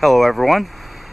Hello everyone.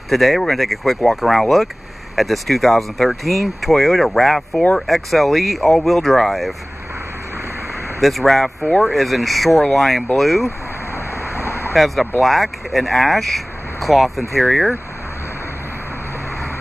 Today we're going to take a quick walk around look at this 2013 Toyota RAV4 XLE all-wheel drive. This RAV4 is in shoreline blue, has the black and ash cloth interior.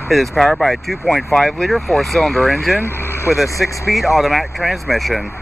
It is powered by a 2.5 liter four cylinder engine with a six speed automatic transmission.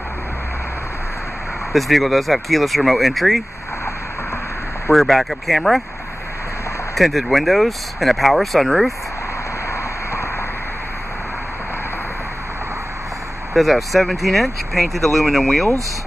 This vehicle does have keyless remote entry, rear backup camera, tinted windows, and a power sunroof. Does have 17 inch painted aluminum wheels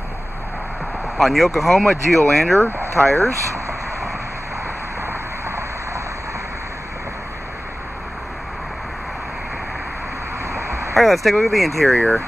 on Yokohama Geolandar tires. Alright, let's take a look at the interior.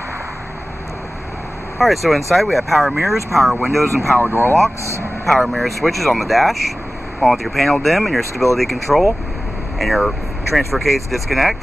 Alright, so inside we have power mirrors, power windows, and power door locks. Power mirror switches on the dash, along with your panel dim and your stability control, and your transfer case disconnect.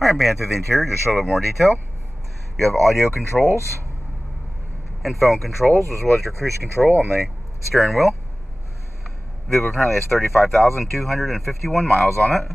Alright, pan through the interior, just show a little more detail. You have audio controls and phone controls, as well as your cruise control on the steering wheel. The vehicle currently has 35,251 miles on it.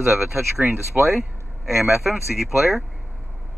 Does have a touchscreen display, AM FM CD player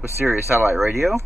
with Sirius satellite radio.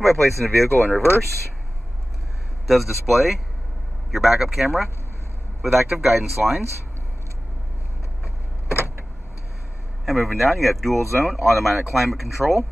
by placing the vehicle in reverse, does display your backup camera with active guidance lines. And moving down, you have dual zone automatic climate control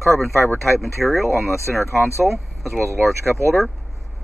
carbon fiber type material on the center console, as well as a large cup holder.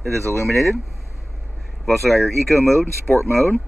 It is illuminated. You've also got your eco mode and sport mode,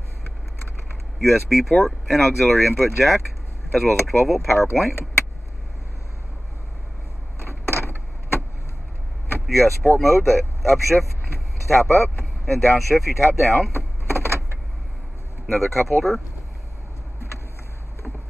USB port and auxiliary input jack, as well as a 12 volt power point. You got sport mode that upshift to tap up and downshift you tap down. Another cup holder.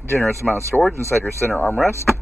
Generous amount of storage inside your center armrest.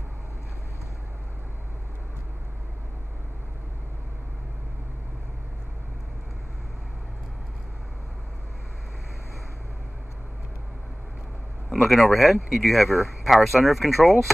And looking overhead, you do have your power sunroof controls.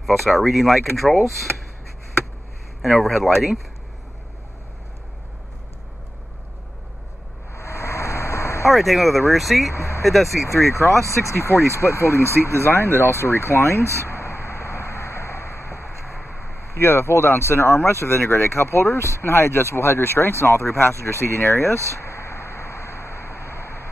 You've also got reading light controls and overhead lighting. Alright, taking a look at the rear seat. It does seat three across, 60-40 split folding seat design that also reclines. You have a fold-down center armrest with integrated cup holders and high adjustable head restraints in all three passenger seating areas.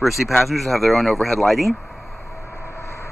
Rear seat passengers have their own overhead lighting.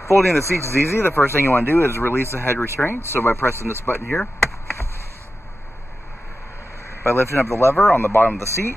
Folding the seats is easy. The first thing you want to do is release the head restraint. So by pressing this button here, by lifting up the lever on the bottom of the seat,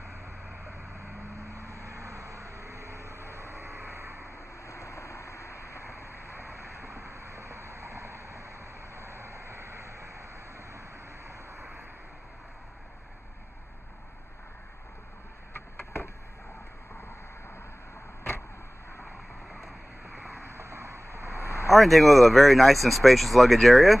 Alright, taking a look a very nice and spacious luggage area.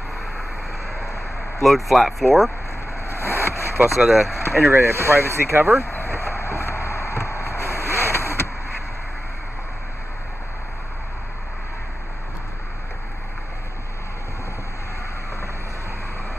Load flat floor. Plus got an integrated privacy cover.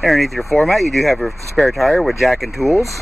Underneath your floor mat, you do have your spare tire with jack and tools.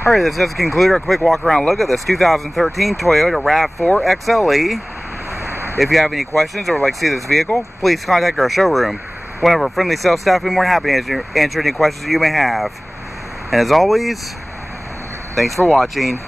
Alright, this does conclude our quick walk around look at this 2013 Toyota RAV4 XLE. If you have any questions or would like to see this vehicle, please contact our showroom. One of our friendly sales staff will be more than happy to answer, answer any questions you may have. And as always, thanks for watching.